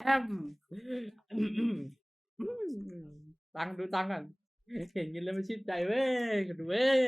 แอมตังดูตังก่อนเห็นเงินแล้วมันชื่นใจเว้ยดูเว้ย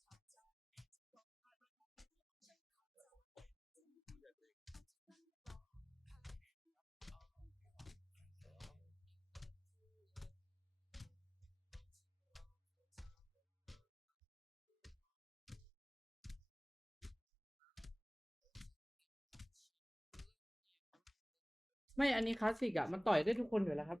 ไม่อันนี้คลาสสิกอะมันต่อยได้ทุกคนอยู่แล้วครับ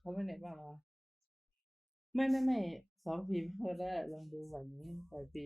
เขาไม่เน็ตบ้างเหรอไม่ไม่ไม่สองทีมเพิ่มได้ลองดูแบบนี้ต่อยฟรี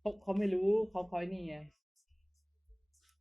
เขาเขาไม่รู้เขาคอยนี่ไง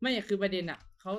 ไม่คือประเด็นอะเขา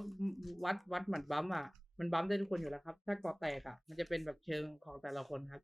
วัดวัดหมัดบัมอะมันบัมได้ทุกคนอยู่แล้วครับ ถ้ากอแตกอะมันจะเป็นแบบเชิงของแต่ละคนครับ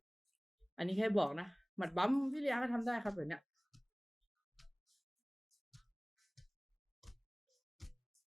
อันนี้แค่บอกนะหมัดบัมพี่เลียก็ทำได้ครับแบบเนี้ย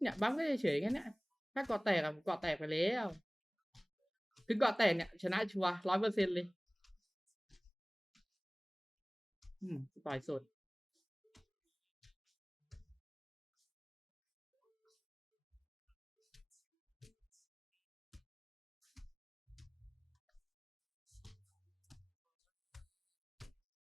เนี่ยบัมก็เฉยๆแค่นี้ ถ้าเกาะแตกอะเกาะแตกไปแล้วคือเกาะแตกเนี่ยชนะชัวร้อยเปอร์เซ็นเลย อืมต่อยสด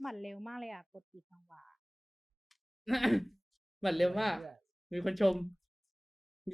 หมัดเร็วมากเลยอะกดกี่จังหวะ มันเร็วมาก มีคนชม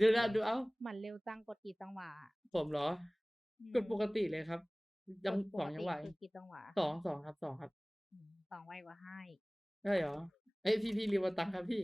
ดูนะดูเอ้า หมัดเร็วจังกดกี่จังหวะผมเหรอ อืกดปกติเลยครับยังกดปสอกงยังติไหวคือกี่จังหวะสองสองครับสองครับอืมสองไวกว่าให้ได้เหรอเอ้ยพี่พี่รีวตังครับพี่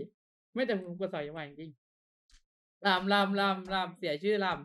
ไม่แต่ผมกดสองยังไหวจริงๆลามลามลามลามเสียชื่อลาม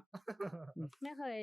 ไม่เคย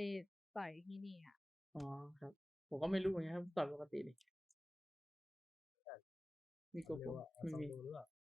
ต่อยที่นี่อะอ๋อครับ ผมก็ไม่รู้เหมือนกันครับต่อยปกติเลยมีโกเร็โก้วอะไม่ต้องมี ดูหรือเปล่าเขา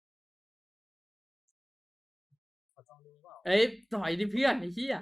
เอ้ยต่อยดิเพื่อนไอ้เหี้ย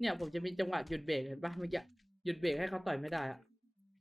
เนี่ยผมจะมีจังหวะหยุดเบรกเห็นปะเมื่อกี้หยุดเบรกให้เขาต่อยไม่ได้อะ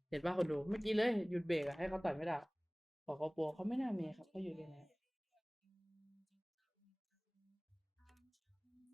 เห็นปะคนดูเมื่อกี้เลยหยุดเบรกอะให้เขาต่อยไม่ได้ขอเขาปัวเขาไม่น่ามีครับเขาอยู่ในไหน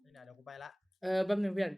นี่นะเดี๋ยวกูไปละเออแป๊บนึงเพื่อน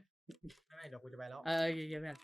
ไม่ไม่เดี๋ยวกูจะไปแล้วเออโอเคโอเคเพื่อน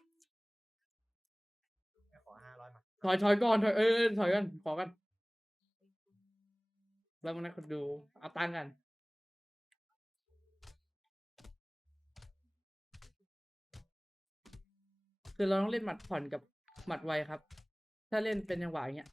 ขอห้าร้อยมาถอยถอยก่อนถอยเออเออถอยกันขอกันแล้วมันนะคนดูเอาตังค์กัน คือเราต้องเล่นหมัดผ่อนกับหมัดไวครับ ถ้าเล่นเป็นจังหวะอย่างเงี้ย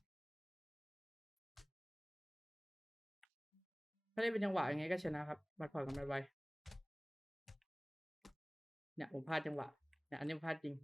ถ้าเล่นเป็นจังหวะอย่างเงี้ยก็ชนะครับหมัดผ่อนกับหมัดไว เนี่ยผมพลาดจังหวะ เนี่ยอันนี้พลาดจริง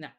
เนี่ย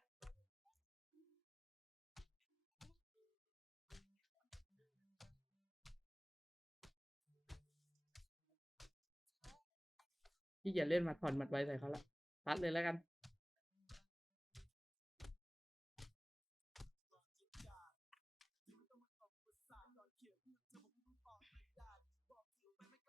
ที่อย่าเล่นหมัดผ่อนหมัดไวใส่เขาละตัดเลยแล้วกัน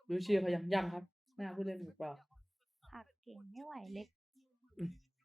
รู้ชื่อเขายังยังครับหน้าผู้เล่นหรือเปล่าผักเก่งไม่ไหวเล็ก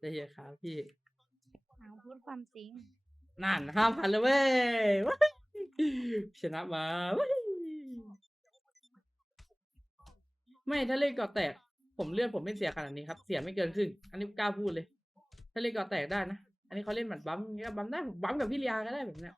จะเฮียครับพี่เอาพูดความจริงนั่นห้าพันแล้วเว้ยว้ายชนะมาเว้ยไม่ถ้าเล่นก่อแตก ผมเลื่อนผมไม่เสียขนาดนี้ครับ เสียไม่เกินครึ่งอันนี้กล้าพูดเลย ถ้าเล่นก่อแตกได้นะอันนี้เขาเล่นหมัดบัมป์อย่างเงี้ยบัมป์ได้ผมบัมป์กับพี่เลียก็ได้แบบเนี้ย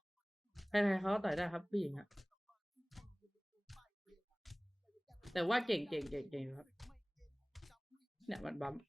ใครๆเขาก็ต่อยได้ครับผู้หญิงอะ แต่ว่าเก่งเก่งเก่งเก่งอยู่ครับ เนี่ยหมัดบัมป์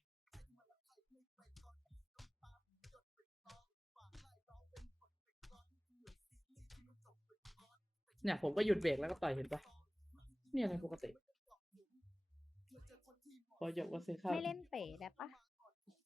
เนี่ยผมก็หยุดเบรกแล้วก็ต่อยเห็นปะเนี่ยอะไรปกติพอจบก็ซื้อข้าวไม่เล่นเป๋ได้ปะ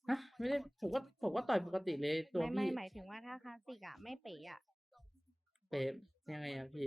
ฮะไม่ได้ผมก็ผมก็ต่อยปกติเลยตัวไม่ไม่พี่หมายถึงว่าถ้าคลาสสิกอะไม่เป๋อะเป๋ยังไงอะพี่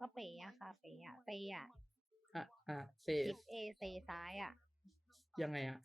ก็เป๋อะค่ะเป๋อะเซอะ อะอะเซชิปเอเซซ้ายอะยังไงอะ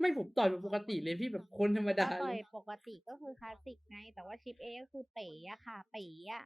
ไม่ผมต่อยแบบปกติเลยพี่แบบคนธรรมก็ดาต่เลอยยปกติก็คือคลาสสิกไง แต่ว่าชิปเอก็คือเป๋อะค่ะ เป๋อะ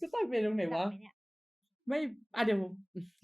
จะต่อยเป็นตรงไหนจำวะไหมเนี่ยไม่อะเดี๋ยวผม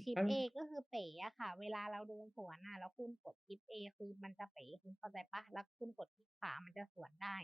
ชิปแป๊บเอนึงก็คือเป๋อะค่ะ เวลาเราโดนสวนอะแล้วคุณกดชิปเอคือมันจะเป๋คุณเข้าใจปะแล้วคุณกดคลิกขวามันจะสวนได้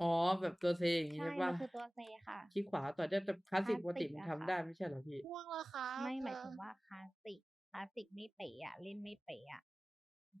อ๋อ แบบตัวเซอย่างงี้ใช่ใช่มัปะนคือตัวเซค่ะ คลิกขวาต่อยได้แต่คลาสสิกคปลากสสิติกมันอะทำค่ะ ได้ไม่ใช่เหรอพี่ ง่วงแล้วครับไม่หมายเธอถึงว่าคลาสสิกคลาสสิกไม่เป๋อะเล่นไม่เป๋อะ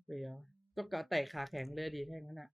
เป๋เหรอก็เกาะแต่ขาแข็งเลยดีแท่งั้นอะ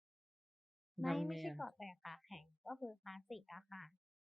ไม่ทำไม่งใช่อะเกาะแต่ขาแข็งก็คือคลาสสิกอะค่ะ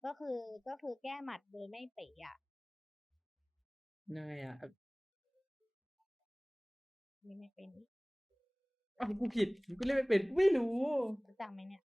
ก็คือก็คือแก้หมัดโดยไม่เป๋อะยังไงอะนี่ไม่เป็นอีกอ้าวกูผิดกูเล่นไม่เป็นกูไม่รู้รู้จักไหมเนี่ย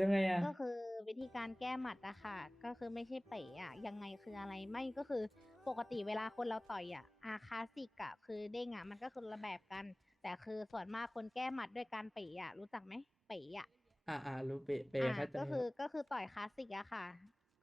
ยังไงอะก็คือวิธีการแก้หมัดอะค่ะ ก็คือไม่ใช่เป๋อะยังไงคืออะไรไม่ก็คือปกติเวลาคนเราต่อยอะอาคลาสสิกอะคือเด้งอะมันก็คนละแบบกัน แต่คือส่วนมากคนแก้หมัดด้วยการเป๋อะรู้จักไหมเป๋อะอ่าอ่ารู้เป๋เป๋อ่าเข้าใจก็คือครับก็คือต่อยคลาสสิกอะค่ะ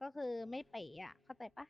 ก็คือไม่เป๋อะเข้าใจปะ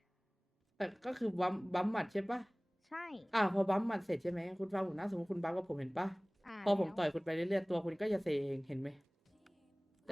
แต่ก็คือบัมบัมหมัดใช่ปะใช่อ่าพอบัมหมัดเสร็จใช่ไหมคุณฟังผมนะสมมติคุณบัมกับผมเห็นปะอ่าพอผมแล้ว ต่อยคุณไปเรื่อยๆตัวคุณก็จะเซเองเห็นไหมแต่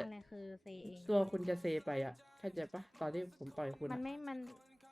อะไรคือเซเองตัวคุณจะเซไปอะเข้าใจปะตอนที่ผมต่อยคุณมันอะไม่มัน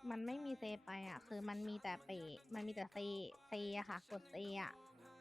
มันไม่มีเซไปอะ คือมันมีแต่เปะมันมีแต่เซเซอะค่ะ กดเซอะ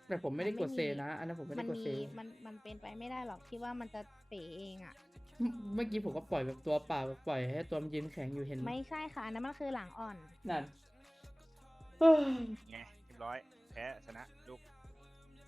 แต่ผมไม่ได้มันกไม่ดเซมีนะ อันนั้นผมไม่มัได้กดมีเซ มันมันเป็นไปไม่ได้หรอกที่ว่ามันจะเปะเองอะเมื่อเมื่อกี้ผมก็ปล่อยแบบตัวเปล่าแบบปล่อยให้ตัวมันยืนแข็งอยู่เห็นไหมไม่ใช่ค่ะอันนั้นมันคือหลังอ่อน นั่นเฮ้ยไงเรียบร้อยแพ้ชนะลูก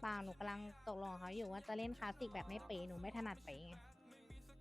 เปล่าหนูกำลังตกลงกับเขาอยู่ว่าจะเล่นคลาสสิกแบบไม่เปะหนูไม่ถนัดเปะไง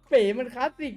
เป๋มันคลาสสิก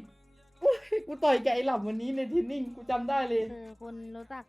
โอ้ยกูต่อยกับไอ้หลับวันนี้ในเทรนนิ่งกูจำได้เลย คือคุณรู้จัก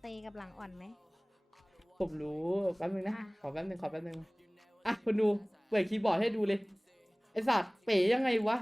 เซกับหลังอ่อนไหม ผมรู้แป๊บนึงนะ อะ ขอแป๊บนึงขอแป๊บนึงอะคุณดูเปิดคีย์บอร์ดให้ดูเลยไอสัตว์เป๋ยังไงวะ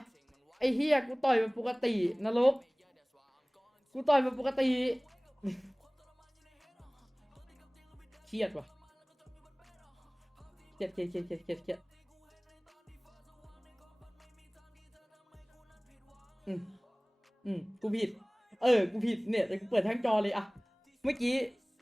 ไอเฮียกูต่อยแบบปกตินรกกูต่อยแบบปกติ เครียดว่ะเครียดเครียดเครียดเครียดเครียดเครียด อืมอืมกูผิด เออ กูผิดเนี่ยเดี๋ยวกูเปิดทั้งจอเลยอะเมื่อกี้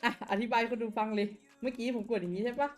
อะอธิบายคนดูฟังเลย เมื่อกี้ผมกดอย่างนี้ใช่ปะ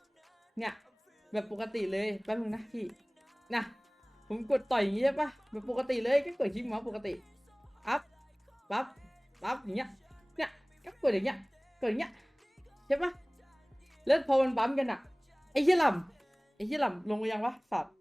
เนี่ย แบบปกติเลยแป๊บนึงนะพี่นะผมกดต่อยอย่างนี้ใช่ปะแบบปกติเลยก็กดคลิกเมาส์ปกติอัพปั๊บปั๊บอย่างเงี้ยเนี่ยก็กดอย่างเงี้ยกดอย่างเงี้ยใช่ปะแล้วพอมันบัมกันอะไอ้เหี้ยลำไอ้เหี้ยลำลงไปยังวะสัตว์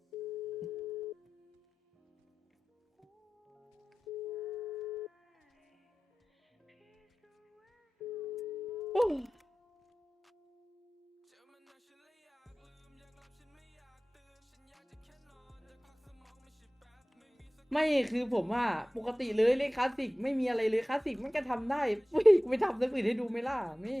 ไม่คือผมว่าปกติเลยเล่นคลาสสิกไม่มีอะไรเลยคลาสสิกมันก็ทำได้เฮ้ยกูไปทำสักอื่นให้ดูไหมล่ะนี่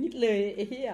นิดเลยไอ้เหี้ย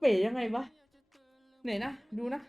เป๋ยังไงวะ ไหนนะดูนะ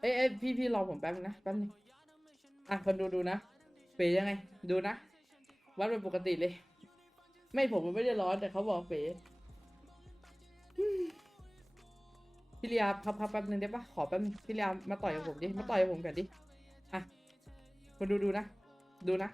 เอ้ยพี่พี่รอผมแป๊บนึงนะแป๊บนึงอะคนดูดูนะเป๋ยังไง ดูนะวัดเป็นปกติเลย ไม่ผมมันไม่ได้ร้อนแต่เขาบอกเป๋พี่เลียพับพับแป๊บนึงได้ปะขอแป๊บนึงพี่เลียมาต่อยกับผมดิมาต่อยกับผมกันดิอะคนดูดูนะดูนะ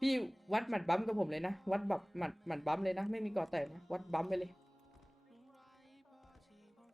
พี่วัดหมัดบัมกับผมเลยนะวัดแบบหมัดหมัดบัมเลยนะ ไม่มีก่อแตกนะวัดบัมไปเลย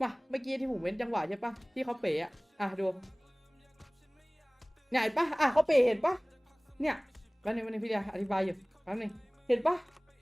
มาเมื่อกี้ที่ผมเว้นจังหวะใช่ปะที่เขาเป๋อะอะดูเนี่ยเห็นปะอะเขาเป๋เห็นปะเนี่ยแป๊บนึงแป๊บนึงพี่เลียอธิบายอยู่แป๊บนึงเห็นปะ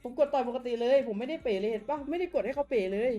ผมกดต่อยปกติเลย ผมไม่ได้เป๋เลยเห็นปะไม่ได้กดให้เขาเป๋เลย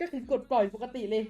ก็คือกดต่อยปกติเลย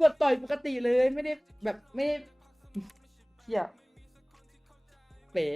กดต่อยปกติเลยไม่ได้แบบไม่ได้เที่ยเป๋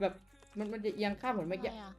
แบบมันมันจะเอียงข้างเหมือนเมื่อกี้ทำไมอะ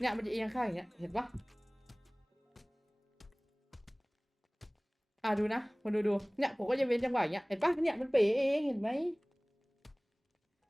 เนี่ยมันจะเอียงข้างอย่างเงี้ยเห็นปะ อะดูนะคนดูดูเนี่ยผมก็จะเว้นจังหวะอย่างเงี้ยเห็นปะเนี่ยมันเป๋เองเห็นไหม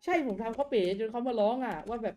ใช่ผมทำเขาเป๋จนเขามาร้องอะ ว่าแบบ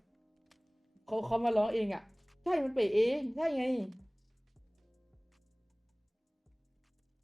เขาเขามาร้องเองอะ ใช่มันเป๋เองใช่ไง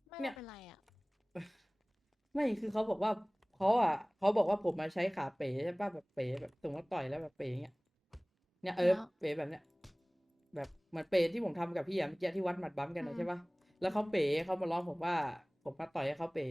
ไม่เนี่ยได้เป็นไรอะ ไม่คือเขาบอกว่าเขาอะเขาบอกว่าผมมาใช้ขาเป๋ใช่ปะแบบเป๋แบบสมมติว่าต่อยแล้วแบบเป๋อย่างเงี้ยเนี่ยเออแล้ว เป๋แบบเนี้ยแบบเหมือนเป๋ที่ผมทำกับพี่อะเมื่อกี้ที่วัดหมัดบั๊มกันอืนะมใช่ปะ แล้วเขาเป๋เขามาร้องผมว่า ผมมาต่อยให้เขาเป๋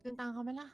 คืนตังค์เขาไหมล่ะ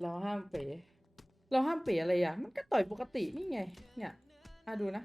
เราห้ามเป๋เราห้ามเป๋อะไรอะ มันก็ต่อยปกตินี่ไง เนี่ยอะดูนะ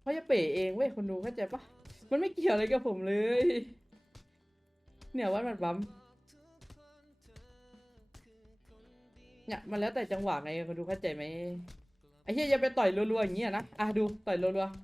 เขาจะเป๋เองเว้ยคนดูเข้าใจปะมันไม่เกี่ยวอะไรกับผมเลย เนี่ยวัดมันบัม เนี่ยมันแล้วแต่จังหวะไงคนดูเข้าใจไหมไอ้เหี้ยอย่าไปต่อยรัวๆอย่างเงี้ยนะอะดูต่อยรัวๆ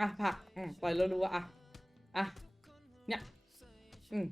อะผลักอืมต่อยรัวๆอะอะเนี่ยอืม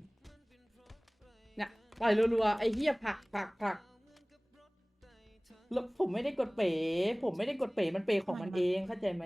เนี่ยต่อยรัวๆไอ้เหี้ยผลักผลักผลักแล้วผมไม่ได้กดเป๋ ผมไม่ได้กดเป๋มันเป๋ของมันเองเข้าใจไหม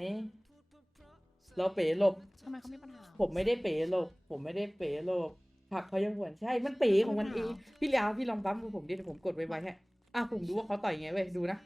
เราเป๋หลบทำไมเขามีปัญหา ผมไม่ได้เป๋โลกผมไม่ได้เป๋โลก ผักเขายังหวนใช่ มันเป๋ของมันเองพี่เลียวพี่ลองบั๊มดูผมดิเดี๋ยวผมกดไว้ไว้ให้อะผมดูว่าเขาต่อยไงเว้ยดูนะ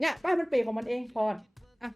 เนี่ยป้ามันเป๋ของมันเองพอนอะ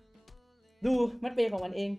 ดูมันเป๋ของมันเอง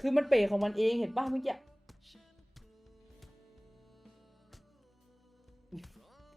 คือมันเป๋ของมันเองเห็นป้าเมื่อกี้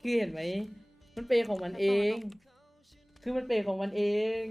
คือเห็นไหมมันเป๋ของมันเอง คือมันเป๋ของมันเอง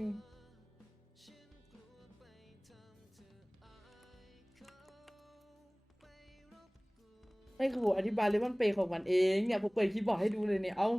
ไม่คือผมอธิบายเลยว่ามันเปย์ของมันเองเนี่ยผมเปิดคีย์บอร์ดให้ดูเลยเนี่ยเอา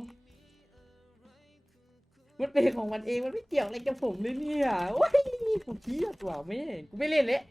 มันเปย์ของมันเองมันไม่เกี่ยวอะไรกับผมเลยเนี่ยโอ้ยกูเครียดว่ะไม่กูไม่เล่นเละ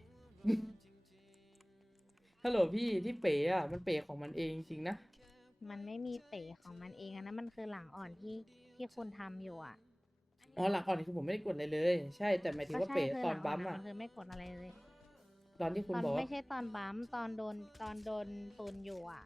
ฮัลโหลพี่ที่เป๋อะมันเป๋ของมันเองจริงๆนะมันไม่มีเป๋ของมันเองอันนั้นมันคือหลังอ่อนที่ที่คุณทำอยู่อะอ๋อหลังอ่อนนี่คือผมไม่ได้กดอะไรเลย ใช่แต่หมายถึงว่าก็ใช่เป๋คืตอนหลังบัมอะอะมันคือไม่กดอะไรเลย ตอนที่คุณตอนบอกว่าไม่ใช่ตอนบัมตอนโดนตอนโดนตูนอยู่อะ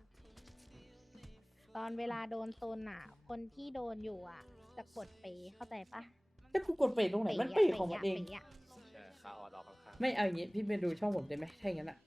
ตอนเวลาโดนตูนอะ คนที่โดนอยู่อะ จะกดเป๋เข้าใจปะแต่กูกดเป๋ตรงไหนมันะเป๋ของมันเอง ป๋ะใช่ขาอ่อนออกข้างไม่เอาอย่างงี้พี่ไปดูช่องผมได้ไหมถ้าอย่างนั้นอะ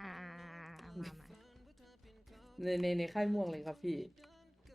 อ่ามามาในในในค่ายม่วงเลยครับพี่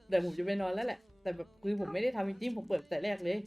แต่ผมจะไปนอนแล้วแหละ แต่แบบคือผมไม่ได้ทำจริงๆผมเปิดแต่แรกเลย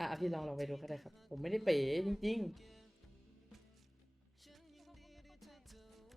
อะอะพี่ลองลองไปดูก็ได้ครับ ผมไม่ได้เป๋จริง ๆ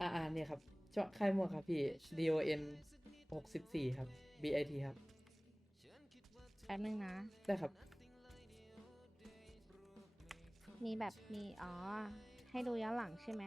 อะอะเนี่ยครับช่องค่ายม่วงครับพี่ D O N หกสิบสี่ครับ B I T ครับ แป๊บนึงนะ ได้ครับ มีแบบมีอ๋อ ให้ดูย้อนหลังใช่ไหม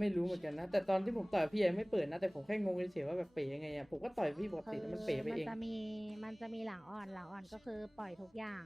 ไม่รู้เหมือนกันนะ แต่ตอนที่ผมต่อยพี่ยังไม่เปิดนะ แต่ผมแค่งงเฉยๆว่าแบบเป๋ยังไงอะผมก็ต่อยพี่ปกติแต่มันเป๋ไปมัเองจะมี มันจะมีหลังอ่อน หลังอ่อนก็คือปล่อยทุกอย่าง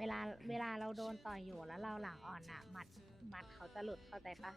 เวลาเวลาเราโดนต่อยอยู่แล้วเราหลังอ่อนอะหมัดหมัดเขาจะหลุดเข้าใจปะ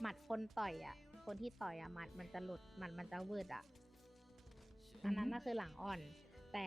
หมัดคนต่อยอะ คนที่ต่อยอะหมัดมันจะหลุดหมัดมันจะวืดอะอันนั้นน่ะคือหลังอ่อน แต่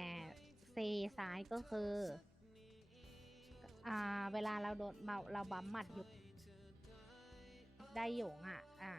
เซซ้ายก็คือ อ่า เวลาเราโดนเราเราบัมหมัดอยู่ได้หยงอะ อ่า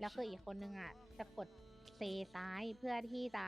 แล้วคืออีกคนนึงอะจะกดเซซ้ายเพื่อที่จะ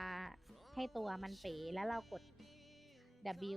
ให้ตัวมันเป๋แล้วเรากด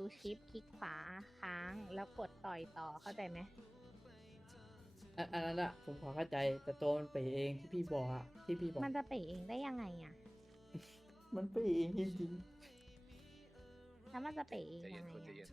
W shift คลิกขวาค้างแล้วกดต่อยต่อเข้าใจไหมอันอันนั้นอะผมขอเข้าใจแต่ตัวมันเป๋เองที่พี่บอกอะที่พี่บอกมันจะเป๋เองได้ยังไงอะมันเป๋เองจริงแล้วมันจะเป๋เองๆใจเย็ยันงไงคนใจเย็อะน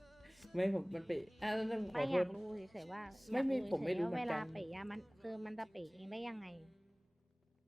ไม่ผมมันเป๋อะนั่นขไม่อโทอยาษกรู้เฉยๆว่าไม่ไม่อยากผมไม่รู้เฉยๆว่าเหมือนเวลากันเป๋อะมันคือมันจะเป๋เองได้ยังไง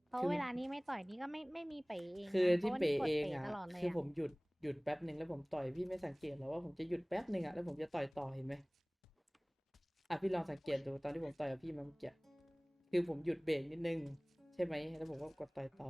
เพราะคือ เวลานี้ไม่ต่อยนี่ก็ไม่ไม่มีเป๋เองนะคือพที่ราะว่าเป๋นี่กดเองอะตลอดเลย คืออะผมหยุด หยุดแป๊บหนึ่งแล้วผมต่อยพี่ไม่สังเกตหรอว่าผมจะหยุดแป๊บหนึ่งอะแล้วผมจะต่อยต่อเห็นไหมอะพี่ลองสังเกตดูตอนที่ผมต่อยกับพี่มาเมื่อกี้คือผมหยุดเบรกนิดนึง ใช่ไหมแล้วผมก็กดต่อยต่อ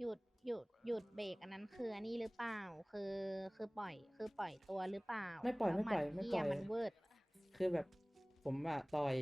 หยุดหยุดหยุดเบรกอันนั้นคืออันนี้หรือเปล่า คือคือปล่อย คือปล่อยตัวหรือเปล่าไม่ปล่อยแล้วไม่ปล่อยนไม่ที่ปล่อยอะมันเวิร์ดคือแบบผมอะต่อย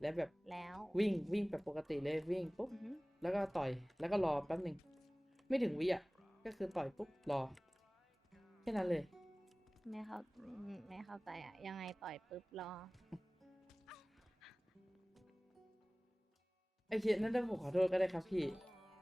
แล้วแบบแล้ววิ่งวิ่งแบบปกติเลยวิ่งปุ๊บอือหือแล้วก็ต่อยแล้วก็รอแป๊บหนึ่งไม่ถึงวิอะก็คือต่อยปุ๊บรอแค่นั้นเลย ไม่เข้าอืมไม่เข้าใจอะยังไงต่อยปุ๊บรอ ไอ้เชียนั่นถ้าผมขอโทษก็ได้ครับพี่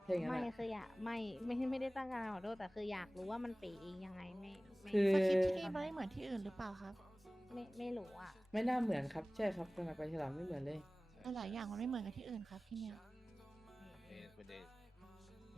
ถ้าอย่างนั้นไม่อะ คืออยากไม่ไม่ไม่ได้ตั้งการขอโทษแต่คืออยากรู้ว่ามันเป๋เองยังไงไม่ไม่คือ สคริปต์ที่นี่มันไม่เหมือนที่อื่นหรือเปล่าครับไม่ไม่รู้อะไม่น่าเหมือนครับ ใช่ครับขนาดไปฉลามไม่เหมือนเลย หลายๆอย่างมันไม่เหมือนกับที่อื่นครับที่เนี่ย เอ็นเป็นเด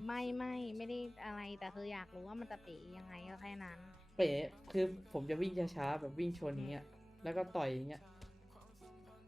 ไม่ไม่ไม่ได้อะไรแต่คืออยากรู้ว่ามันจะเป๋ยังไงก็แค่นั้น เป๋คือผมจะวิ่งช้าๆแบบวิ่งชนอย่างเงี้ย แล้วก็ต่อยอย่างเงี้ย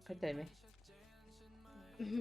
เข้าใจไหม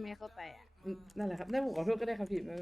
ไม่เข้าใจอะอืมนั่นแหละครับนั่นผมขอโทษก็ได้ครับพี่ไม่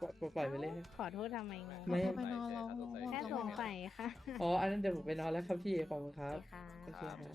ปล่อยปล่อยไปเลยครับ ขอโทษทำไมงงไม่ไปนอนเราง่วง แค่จัสงงเลยสัยค่ะอ๋อ อันนั้นเดี๋ยวผมไปนอนแล้วครับพี่ขอบคุณครับ ค่ะ โอเคครับเออ